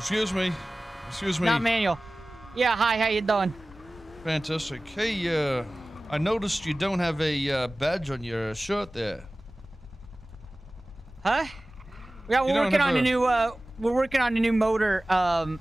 Excuse me. Excuse me. not manual. Yeah, hi, how you doing? Fantastic. Hey, uh, I noticed you don't have a uh, badge on your shirt there. Huh? Yeah, we're working on a new, uh, we're working on a new motor, um,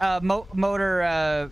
uh, mo motor, uh,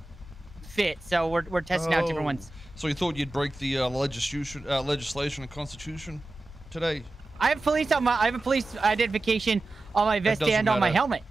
fit. So we're, we're testing out different Oh. ones. So you thought you'd break the uh, legislation, uh, legislation and constitution today? I have police on my, I have a police identification on my vest and on my helmet.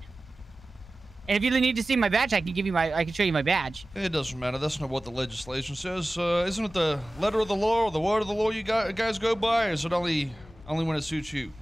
And if you need to see my badge, I can give you my, I can show you my badge. It doesn't matter. That's not what the legislation says. Uh, isn't it the letter of the law or the word of the law you guys go by? Or is it only only when it suits you?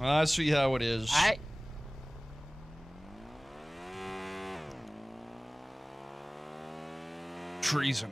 I see how it is. I, Treason.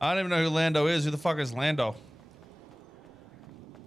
I don't even know who Lando is. Who the fuck is Lando?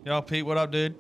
Yo, Pete, what up, dude?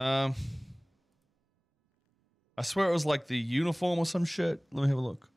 Um, I swear it was like the uniform or some shit. Let me have a look.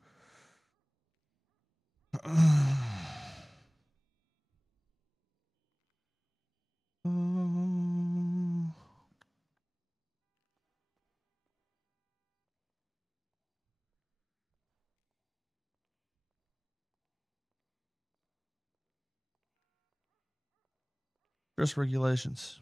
Dress regulations.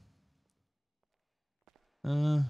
Uh,